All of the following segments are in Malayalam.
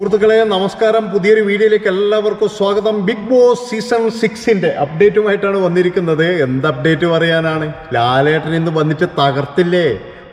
സുഹൃത്തുക്കളെ നമസ്കാരം. പുതിയൊരു വീഡിയോയിലേക്ക് എല്ലാവർക്കും സ്വാഗതം. ബിഗ് ബോസ് സീസൺ സിക്സിന്റെ അപ്ഡേറ്റുമായിട്ടാണ് വന്നിരിക്കുന്നത്. എന്ത് അപ്ഡേറ്റ് പറയാനാണ് ലാലേട്ടൻ ഇന്ന് വന്നിട്ട് തകർത്തില്ലേ?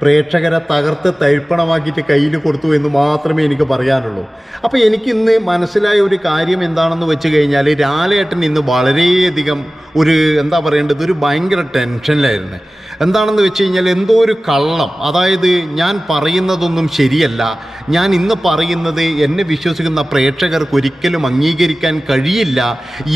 പ്രേക്ഷകരെ തകർത്ത് തരിപ്പണമാക്കിയിട്ട് കയ്യിൽ കൊടുത്തു എന്ന് മാത്രമേ എനിക്ക് പറയാനുള്ളൂ. അപ്പോൾ എനിക്കിന്ന് മനസ്സിലായ ഒരു കാര്യം എന്താണെന്ന് വെച്ച് കഴിഞ്ഞാൽ രാലേട്ടൻ ഇന്ന് വളരെയധികം ഒരു എന്താ പറയേണ്ടത് ഒരു ഭയങ്കര ടെൻഷനിലായിരുന്നു. എന്താണെന്ന് വെച്ച് കഴിഞ്ഞാൽ എന്തോ ഒരു കള്ളം. അതായത് ഞാൻ പറയുന്നതൊന്നും ശരിയല്ല. ഞാൻ ഇന്ന് പറയുന്നത് എന്നെ വിശ്വസിക്കുന്ന പ്രേക്ഷകർക്ക് ഒരിക്കലും അംഗീകരിക്കാൻ കഴിയില്ല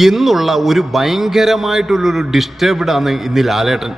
എന്നുള്ള ഒരു ഭയങ്കരമായിട്ടുള്ളൊരു ഡിസ്റ്റർബ്ഡാണ് ഇന്ന് ലാലേട്ടൻ.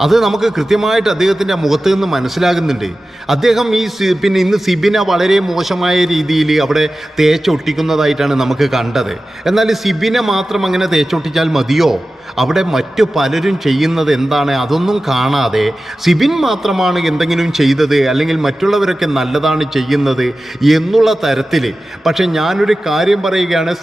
അത് നമുക്ക് കൃത്യമായിട്ട് അദ്ദേഹത്തിന്റെ മുഖത്ത് നിന്ന് മനസ്സിലാകുന്നുണ്ട്. അദ്ദേഹം ഈ പിന്നെ ഇന്ന് സിബിന വളരെ മോശമായ രീതിയിൽ അവിടെ തേച്ചൊട്ടിക്കുന്നതായിട്ടാണ് നമുക്ക് കണ്ടത്. എന്നാൽ സിബിനെ മാത്രം അങ്ങനെ തേച്ചൊട്ടിച്ചാൽ മതിയോ? അവിടെ മറ്റു പലരും ചെയ്യുന്നത് എന്താണ്? അതൊന്നും കാണാതെ സിബിൻ മാത്രമാണ് എന്തെങ്കിലും ചെയ്തത് അല്ലെങ്കിൽ മറ്റുള്ളവരൊക്കെ നല്ലതാണ് ചെയ്യുന്നത് എന്നുള്ള തരത്തിൽ. പക്ഷെ ഞാനൊരു കാര്യം പറയുകയാണ്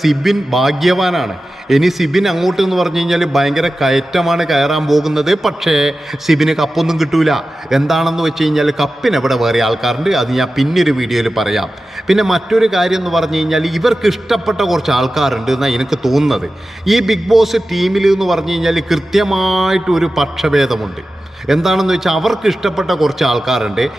സിബിൻ ഭാഗ്യവാനാണ്. ഇനി സിബിൻ അങ്ങോട്ട് എന്ന് പറഞ്ഞു കഴിഞ്ഞാൽ ഭയങ്കര കയറ്റമാണ് കയറാൻ പോകുന്നത്. പക്ഷേ സിബിന് കപ്പൊന്നും കിട്ടൂല. എന്താണെന്ന് വെച്ച് കഴിഞ്ഞാൽ കപ്പിന് എവിടെ വേറെ ആൾക്കാരുണ്ട്. അത് ഞാൻ പിന്നൊരു വീഡിയോയിൽ പറയാം. പിന്നെ മറ്റൊരു കാര്യം എന്ന് പറഞ്ഞു കഴിഞ്ഞാൽ ഇവർക്ക് ഇഷ്ടപ്പെട്ട കുറച്ച് ആൾക്കാരുണ്ട് എന്നാണ് എനിക്ക് തോന്നുന്നത്. ഈ ബിഗ് ബോസ് ടീമിൽ എന്ന് പറഞ്ഞു കഴിഞ്ഞാൽ കൃത്യമായിട്ട് ഒരു പക്ഷഭേദമുണ്ട്. എന്താണെന്ന് വെച്ചാൽ അവർക്ക് ഇഷ്ടപ്പെട്ട കുറച്ച് ആൾക്കാരുണ്ട്.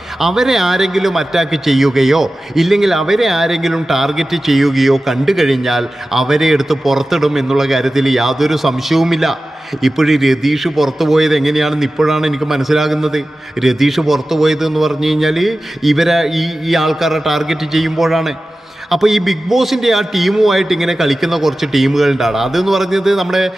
അവരെ ആരെങ്കിലും അറ്റാക്ക് ചെയ്യുകയോ ഇല്ലെങ്കിൽ അവരെ ആരെങ്കിലും ടാർഗറ്റ് ചെയ്യുകയോ കണ്ടു കഴിഞ്ഞാൽ അവരെ എടുത്ത് പുറത്തിടും എന്നുള്ള കാര്യത്തിൽ യാതൊരു സംശയവുമില്ല. ഇപ്പോഴും രതീഷ് പുറത്തു പോയത് എങ്ങനെയാണെന്ന് ഇപ്പോഴാണ് എനിക്ക് മനസ്സിലാകുന്നത്. രതീഷ് പുറത്തു പോയത് എന്ന് പറഞ്ഞു കഴിഞ്ഞാൽ ഇവരെ ഈ ഈ ആൾക്കാരെ ടാർഗറ്റ് ചെയ്യുമ്പോഴാണ്. അപ്പോൾ ഈ ബിഗ് ബോസിന്റെ ആ ടീമുമായിട്ട് ഇങ്ങനെ കളിക്കുന്ന കുറച്ച് ടീമുകളുണ്ടാണ്. അതെന്ന് പറഞ്ഞത് നമ്മുടെ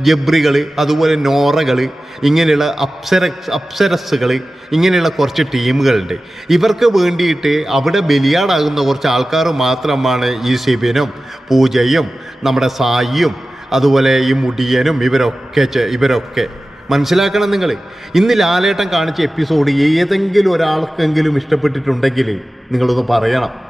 ജബ്രികൾ അതുപോലെ നോറകൾ ഇങ്ങനെയുള്ള അപ്സര അപ്സരസുകൾ ഇങ്ങനെയുള്ള കുറച്ച് ടീമുകളുണ്ട്. ഇവർക്ക് വേണ്ടിയിട്ട് അവിടെ ബലിയാടാകുന്ന കുറച്ച് ആൾക്കാർ മാത്രമാണ് ഈ സിബിനും പൂജയും നമ്മുടെ സായിയും അതുപോലെ ഈ മുടിയനും ഇവരൊക്കെ ഇവരൊക്കെ. മനസ്സിലാക്കണം നിങ്ങൾ ഇന്ന് ലാലേട്ടൻ കാണിച്ച എപ്പിസോഡ് ഏതെങ്കിലും ഒരാൾക്കെങ്കിലും ഇഷ്ടപ്പെട്ടിട്ടുണ്ടെങ്കിൽ നിങ്ങളൊന്ന് പറയണം.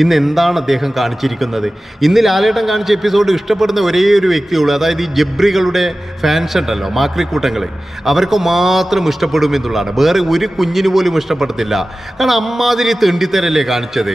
ഇന്ന് എന്താണ് അദ്ദേഹം കാണിച്ചിരിക്കുന്നത്? ഇന്ന് ലാലേട്ടൻ കാണിച്ച എപ്പിസോഡ് ഇഷ്ടപ്പെടുന്ന ഒരേ ഒരു വ്യക്തിയുള്ളൂ. അതായത് ഈ ജബ്രികളുടെ ഫാൻസ് ഉണ്ടല്ലോ മാക്രിക്കൂട്ടങ്ങൾ അവർക്ക് മാത്രം ഇഷ്ടപ്പെടും എന്നുള്ളതാണ്. വേറെ ഒരു കുഞ്ഞിന് പോലും ഇഷ്ടപ്പെടത്തില്ല. കാരണം അമ്മാതിരി തെണ്ടിത്തരല്ലേ കാണിച്ചത്?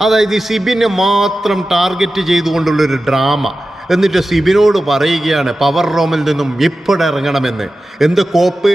അതായത് ഈ സിബിനെ മാത്രം ടാർഗറ്റ് ചെയ്തുകൊണ്ടുള്ളൊരു ഡ്രാമ എന്നിട്ട് സിബിനോട് പറയുകയാണ് പവർ റോമിൽ നിന്നും ഇപ്പോഴിറങ്ങണമെന്ന് എന്ത് കോപ്പ്?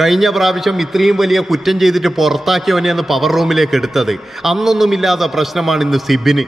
കഴിഞ്ഞ പ്രാവശ്യം ഇത്രയും വലിയ കുറ്റം ചെയ്തിട്ട് പുറത്താക്കിയവനെയാണ് പവർ റൂമിലേക്ക് എടുത്തത്. അന്നൊന്നുമില്ലാത്ത പ്രശ്നമാണ് ഇന്ന് സിബിന്.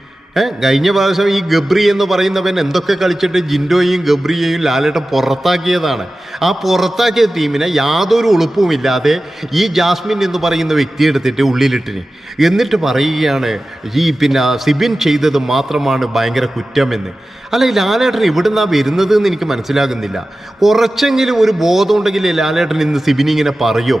ഏ കഴിഞ്ഞ പ്രാവശ്യം ഈ ഗബ്രി എന്ന് പറയുന്നവൻ എന്തൊക്കെ കളിച്ചിട്ട് ജിൻഡോയും ഗബ്രിയെയും ലാലേട്ടൻ പുറത്താക്കിയതാണ്. ആ പുറത്താക്കിയ ടീമിനെ യാതൊരു ഉളുപ്പുമില്ലാതെ ഈ ജാസ്മിൻ എന്ന് പറയുന്ന വ്യക്തി എടുത്തിട്ട് ഉള്ളിലിട്ടിന്. എന്നിട്ട് പറയുകയാണ് ഈ പിന്നെ സിബിൻ ചെയ്തത് മാത്രമാണ് ഭയങ്കര കുറ്റമെന്ന്. അല്ല ഈ ലാലേട്ടൻ ഇവിടുന്നാ വരുന്നത് എന്ന് എനിക്ക് മനസ്സിലാകുന്നില്ല. കുറച്ചെങ്കിലും ഒരു ബോധം ഉണ്ടെങ്കിൽ ലാലേട്ടൻ ഇന്ന് സിബിൻ ഇങ്ങനെ പറയോ?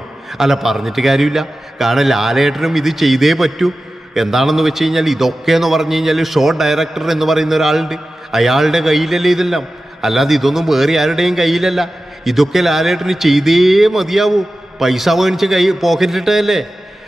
അല്ല പറഞ്ഞിട്ട് കാര്യമില്ല. കാരണം ലാലേട്ടനും ഇത് ചെയ്തേ പറ്റൂ. എന്താണെന്ന് വെച്ച് കഴിഞ്ഞാൽ ഇതൊക്കെ എന്ന് പറഞ്ഞു കഴിഞ്ഞാൽ ഷോ ഡയറക്ടർ എന്ന് പറയുന്ന ഒരാളുണ്ട്. അയാളുടെ കയ്യിലല്ലേ ഇതെല്ലാം. അല്ലാതെ ഇതൊന്നും വേറെ ആരുടെയും കയ്യിലല്ല. ഇതൊക്കെ ലാലേട്ടന് ചെയ്തേ മതിയാവൂ. പൈസ മേടിച്ച് കൈ പോക്കറ്റിട്ടതല്ലേ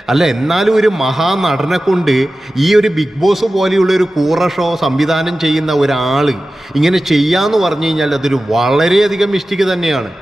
അല്ല എന്നാലും ഒരു മഹാനടനെ കൊണ്ട് ഈ ഒരു ബിഗ് ബോസ് പോലെയുള്ള ഒരു കൂറ ഷോ സംവിധാനം ചെയ്യുന്ന ഒരാൾ ഇങ്ങനെ ചെയ്യാന്ന് പറഞ്ഞു കഴിഞ്ഞാൽ അതൊരു വളരെയധികം മിസ്റ്റേക്ക് തന്നെയാണ്.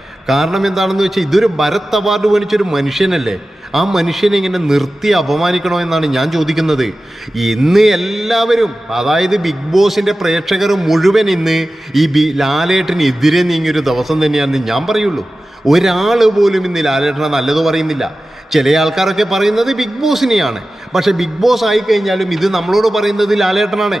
കാരണം എന്താണെന്ന് വെച്ചാൽ ഇതൊരു ഭരത് അവാർഡ് മേടിച്ചൊരു മനുഷ്യനല്ലേ? ആ മനുഷ്യനെ ഇങ്ങനെ നിർത്തി അപമാനിക്കണോ എന്നാണ് ഞാൻ ചോദിക്കുന്നത്. ഇന്ന് എല്ലാവരും അതായത് ബിഗ് ബോസിന്റെ പ്രേക്ഷകർ മുഴുവൻ ഇന്ന് ഈ ബി ലാലേട്ടനെതിരെ നീങ്ങിയൊരു ദിവസം തന്നെയാണെന്ന് ഞാൻ പറയുള്ളൂ. ഒരാൾ പോലും ഇന്ന് ലാലേട്ടനെ നല്ലത് പറയുന്നില്ല. ചില ആൾക്കാരൊക്കെ പറയുന്നത് ബിഗ് ബോസിനെയാണ്. പക്ഷേ ബിഗ് ബോസ് ആയിക്കഴിഞ്ഞാലും ഇത് നമ്മളോട് പറയുന്നത് ലാലേട്ടനാണ്.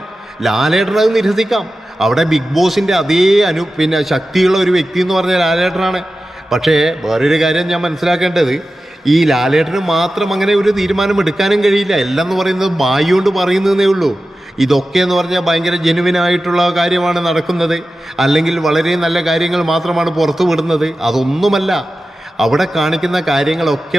ലാലേട്ടനത് നിരസിക്കാം. അവിടെ ബിഗ് ബോസിന്റെ അതേ അനു പിന്നെ ശക്തിയുള്ള ഒരു വ്യക്തി എന്ന് പറഞ്ഞാൽ ലാലേട്ടനാണ്. പക്ഷേ വേറൊരു കാര്യം ഞാൻ മനസ്സിലാക്കേണ്ടത്. ഈ ലാലേട്ടന് മാത്രം അങ്ങനെ ഒരു തീരുമാനം എടുക്കാനും കഴിയില്ല. എല്ലാം എന്ന് പറയുന്നത് ബായിയോണ്ട് പറയുന്നതേ ഉള്ളൂ. ഇതൊക്കെ എന്ന് പറഞ്ഞാൽ ഭയങ്കര ജെനുവിനായിട്ടുള്ള കാര്യമാണ് നടക്കുന്നത്. അല്ലെങ്കിൽ വളരെ നല്ല കാര്യങ്ങൾ മാത്രമാണ് പുറത്തു വിടുന്നത്. അതൊന്നുമല്ല. അവിടെ കാണിക്കുന്ന കാര്യങ്ങളൊക്കെ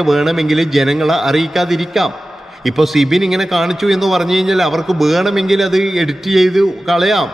വേണമെങ്കിൽ ജനങ്ങളെ അറിയിക്കാതിരിക്കാം. ഇപ്പോൾ സിബിൻ ഇങ്ങനെ കാണിച്ചു എന്ന് പറഞ്ഞു കഴിഞ്ഞാൽ അവർക്ക് വേണമെങ്കിൽ അത് എഡിറ്റ് ചെയ്ത് കളയാം.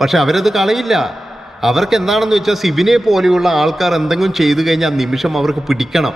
പക്ഷെ അവരത് കളയില്ല. അവർക്ക് എന്താണെന്ന് വെച്ചാൽ സിബിനെ പോലെയുള്ള ആൾക്കാർ എന്തെങ്കിലും ചെയ്തു കഴിഞ്ഞാൽ നിമിഷം അവർക്ക് പിടിക്കണം.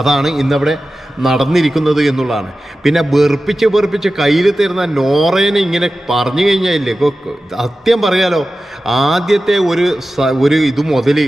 അതാണ് ഇന്നവിടെ നടന്നിരിക്കുന്നത് എന്നുള്ളതാണ്. പിന്നെ വെറുപ്പിച്ച് വെറുപ്പിച്ച് കയ്യിൽ തരുന്ന നോറേനെ ഇങ്ങനെ പറഞ്ഞു കഴിഞ്ഞാൽ സത്യം പറയാലോ ആദ്യത്തെ ഒരു ഒരു ഇത് മുതൽ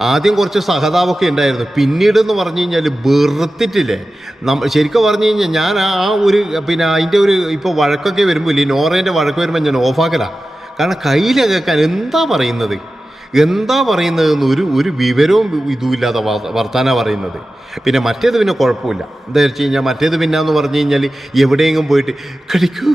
ആദ്യം കുറച്ച് സഹതാവൊക്കെ ഉണ്ടായിരുന്നു. പിന്നീട് എന്ന് പറഞ്ഞു കഴിഞ്ഞാൽ വെറുത്തിട്ടില്ലേ? നമ്മ ശരിക്കും പറഞ്ഞു കഴിഞ്ഞാൽ ഞാൻ ആ ഒരു പിന്നെ അതിന്റെ ഒരു ഇപ്പോൾ വഴക്കൊക്കെ വരുമ്പോൾ ഇല്ലേ? നോറേന്റെ വഴക്ക് വരുമ്പോൾ ഞാൻ ഓഫാക്കലാണ് കാരണം കയ്യിലെ കേൾക്കാൻ എന്താ പറയുന്നത്? എന്താ പറയുന്നതെന്ന് ഒരു ഒരു വിവരവും ഇതുമില്ലാതെ വർത്താന പറയുന്നത്. പിന്നെ മറ്റേത് പിന്നെ കുഴപ്പമില്ല. എന്താ വെച്ച് കഴിഞ്ഞാൽ മറ്റേത് പിന്നെ എന്ന് പറഞ്ഞു കഴിഞ്ഞാൽ എവിടെയെങ്കിലും പോയിട്ട് കടിക്കൂ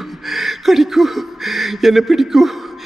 കടിക്കൂ എന്നെ പിടിക്കൂ.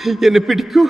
എന്നെ പിടിക്കൂ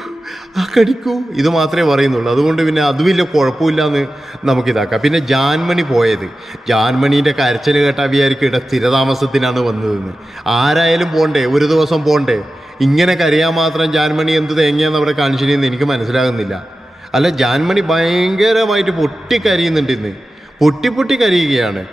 ആ കടിക്കൂ ഇത് മാത്രമേ പറയുന്നുള്ളൂ. അതുകൊണ്ട് പിന്നെ അത് വലിയ കുഴപ്പമില്ല എന്ന് നമുക്കിതാക്കാം. പിന്നെ ജാൻമണി പോയത്. ജാൻമണീന്റെ കരച്ചൽ കേട്ടാൽ വിചാരിക്കും ഇവിടെ സ്ഥിരതാമസത്തിനാണ് വന്നതെന്ന്. ആരായാലും പോണ്ടേ? ഒരു ദിവസം പോണ്ടേ? ഇങ്ങനെ കരയാൻ മാത്രം ജാൻമണി എന്ത് തേങ്ങയാന്ന് അവിടെ കാണിച്ചിരുന്നെന്ന് എനിക്ക് മനസ്സിലാകുന്നില്ല. അല്ല ജാൻമണി ഭയങ്കരമായിട്ട് പൊട്ടിക്കരിയുന്നുണ്ട് ഇന്ന്. പൊട്ടി പൊട്ടി കരയുകയാണ്.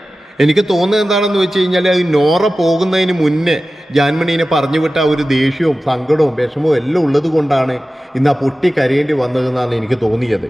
എനിക്ക് തോന്നുന്നത് എന്താണെന്ന് വെച്ച് കഴിഞ്ഞാൽ അത് നോറ പോകുന്നതിന് മുന്നേ ജാൻമണീനെ പറഞ്ഞു വിട്ട ഒരു ദേഷ്യവും സങ്കടവും വിഷമവും എല്ലാം ഉള്ളത് കൊണ്ടാണ് ഇന്ന് ആ പൊട്ടി കരയേണ്ടി വന്നതെന്നാണ് എനിക്ക് തോന്നിയത്.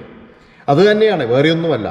അത് തന്നെയാണ് വേറെയൊന്നുമല്ല.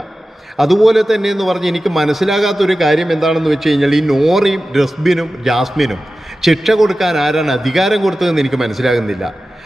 അതുപോലെ തന്നെ എന്ന് പറഞ്ഞ് എനിക്ക് മനസ്സിലാകാത്തൊരു കാര്യം എന്താണെന്ന് വെച്ച് കഴിഞ്ഞാൽ ഈ നോറയും റസ്ബിനും ജാസ്മിനും ശിക്ഷ കൊടുക്കാൻ ആരാണ് അധികാരം കൊടുത്തതെന്ന് എനിക്ക് മനസ്സിലാകുന്നില്ല.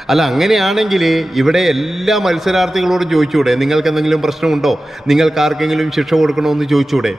അല്ല അങ്ങനെയാണെങ്കിൽ ഇവിടെ എല്ലാ മത്സരാർത്ഥികളോടും ചോദിച്ചൂടെ? നിങ്ങൾക്ക് എന്തെങ്കിലും പ്രശ്നമുണ്ടോ? നിങ്ങൾക്ക് ആർക്കെങ്കിലും ശിക്ഷ കൊടുക്കണമെന്ന് ചോദിച്ചൂടെ?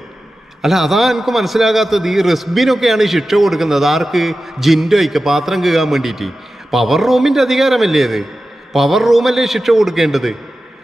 അല്ല അതാ എനിക്ക് മനസ്സിലാകാത്തത്. ഈ റസ്ബിനൊക്കെയാണ് ശിക്ഷ കൊടുക്കുന്നത്. ആർക്ക്? ജിൻഡോയ്ക്ക് പാത്രം കീകാൻ വേണ്ടിയിട്ട്. പവർ റൂമിന്റെ അധികാരമല്ലേ അത് പവർ റൂമല്ലേ ശിക്ഷ കൊടുക്കേണ്ടത്?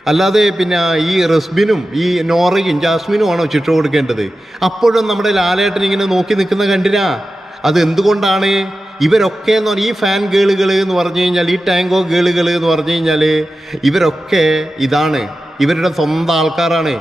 അല്ലാതെ പിന്നെ ഈ റെസ്ബിനും ഈ നോറയും ജാസ്മിനും ആണോ ശിക്ഷ കൊടുക്കേണ്ടത്? അപ്പോഴും നമ്മുടെ ലാലേട്ടൻ ഇങ്ങനെ നോക്കി നിൽക്കുന്ന കണ്ടിനാ? അത് എന്തുകൊണ്ടാണ്? ഇവരൊക്കെ എന്ന് പറഞ്ഞാൽ ഈ ഫാൻ ഗേളുകൾ എന്ന് പറഞ്ഞു കഴിഞ്ഞാൽ ഈ ടാങ്കോ ഗേളുകൾ എന്ന് പറഞ്ഞു കഴിഞ്ഞാൽ ഇവരൊക്കെ ഇതാണ്. ഇവരുടെ സ്വന്തം ആൾക്കാരാണ്.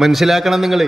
മനസ്സിലാക്കണം നിങ്ങൾ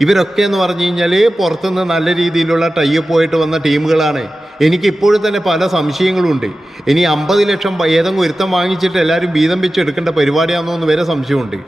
ഇവരൊക്കെ എന്ന് പറഞ്ഞു കഴിഞ്ഞാൽ പുറത്തുനിന്ന് നല്ല രീതിയിലുള്ള ടൈപ്പ് പോയിട്ട് വന്ന ടീമുകളാണ്. എനിക്ക് ഇപ്പോഴും തന്നെ പല സംശയങ്ങളുണ്ട്. ഇനി അമ്പത് ലക്ഷം ഏതെങ്കിലും ഒരുത്തം വാങ്ങിച്ചിട്ട് എല്ലാവരും വീതം വെച്ച് എടുക്കേണ്ട പരിപാടിയാണെന്നോ എന്ന് വരെ സംശയമുണ്ട്.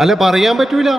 അല്ല പറയാൻ പറ്റൂല.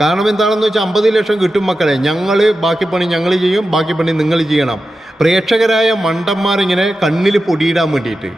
കാരണം എന്താണെന്ന് വെച്ചാൽ അമ്പത് ലക്ഷം കിട്ടും മക്കളെ. ഞങ്ങൾ ബാക്കി പണി ഞങ്ങൾ ചെയ്യും ബാക്കി പണി നിങ്ങൾ ചെയ്യണം. പ്രേക്ഷകരായ മണ്ടന്മാരിങ്ങനെ കണ്ണിൽ പൊടിയിടാൻ വേണ്ടിയിട്ട്.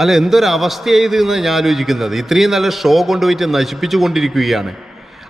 അല്ല എന്തൊരു ഇത് എന്ന് ഞാൻ ആലോചിക്കുന്നത്. ഇത്രയും നല്ല ഷോ കൊണ്ടുപോയിട്ട് നശിപ്പിച്ചു കൊണ്ടിരിക്കുകയാണ്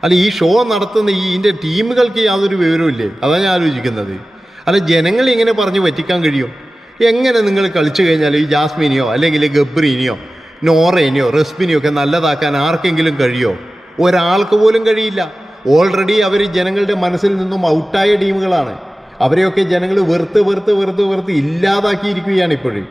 അല്ല ഈ ഷോ നടത്തുന്ന ഈ ഇതിന്റെ ടീമുകൾക്ക് യാതൊരു വിവരമില്ലേ അതാണ് ഞാൻ ആലോചിക്കുന്നത്. അല്ല ജനങ്ങൾ ഇങ്ങനെ പറഞ്ഞ് പറ്റിക്കാൻ കഴിയും. എങ്ങനെ നിങ്ങൾ കളിച്ചു കഴിഞ്ഞാൽ ഈ ജാസ്മിനെയോ അല്ലെങ്കിൽ ഗബ്രീനെയോ നോറേനെയോ റെസ്പിനെയോ ഒക്കെ നല്ലതാക്കാൻ ആർക്കെങ്കിലും കഴിയോ? ഒരാൾക്ക് പോലും കഴിയില്ല. ഓൾറെഡി അവർ ജനങ്ങളുടെ മനസ്സിൽ നിന്നും ഔട്ടായ ടീമുകളാണ്. അവരെയൊക്കെ ജനങ്ങൾ വെറുത്ത് വെറുത്ത് വെറുത്ത് വെറുത്ത് ഇല്ലാതാക്കിയിരിക്കുകയാണ് ഇപ്പോഴും.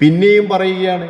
പിന്നെയും പറയുകയാണ്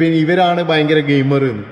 പിന്നെ ഇവരാണ് ഭയങ്കര ഗെയിമർ എന്ന്.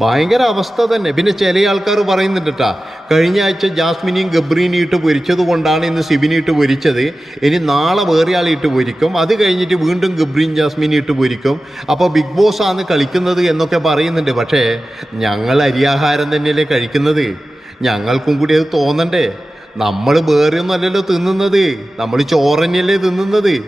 ഭയങ്കര അവസ്ഥ തന്നെ. പിന്നെ ചില ആൾക്കാർ പറയുന്നുണ്ട് കേട്ടാ കഴിഞ്ഞ ആഴ്ച ജാസ്മിനിയും ഗബ്രീനും ഇട്ട് പൊരിച്ചത് കൊണ്ടാണ് ഇന്ന് സിബിനി ഇട്ട് പൊരിച്ചത്. ഇനി നാളെ വേറെ ആളിട്ട് പൊരിക്കും. അത് കഴിഞ്ഞിട്ട് വീണ്ടും ഗബ്രീൻ ജാസ്മിനി ഇട്ട് പൊരിക്കും. അപ്പോൾ ബിഗ് ബോസ് ആണ് കളിക്കുന്നത് എന്നൊക്കെ പറയുന്നുണ്ട്. പക്ഷേ ഞങ്ങൾ അരിയാഹാരം തന്നെയല്ലേ കഴിക്കുന്നത്. ഞങ്ങൾക്കും കൂടി അത് തോന്നണ്ടേ. നമ്മൾ വേറെ ഒന്നും അല്ലല്ലോ തിന്നുന്നത്. നമ്മൾ ചോറന്നെയല്ലേ തിന്നുന്നത്.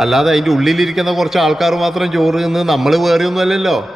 അല്ലാതെ അതിന്റെ ഉള്ളിലിരിക്കുന്ന കുറച്ച് ആൾക്കാർ മാത്രം ചോറ് തിന്ന് നമ്മൾ വേറെയൊന്നും അല്ലല്ലോ.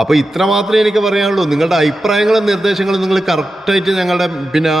അപ്പോൾ ഇത്ര മാത്രമേ എനിക്ക് പറയാനുള്ളൂ. നിങ്ങളുടെ അഭിപ്രായങ്ങളും നിർദ്ദേശങ്ങളും നിങ്ങൾ കറക്റ്റായിട്ട് ഞങ്ങളുടെ പിന്നെ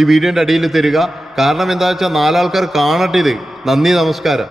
ഈ വീഡിയോന്റെ അടിയിൽ തരിക. കാരണം എന്താ വെച്ചാൽ നാലാൾക്കാർ കാണട്ടെ ഇത്. നന്ദി നമസ്കാരം.